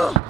Ugh.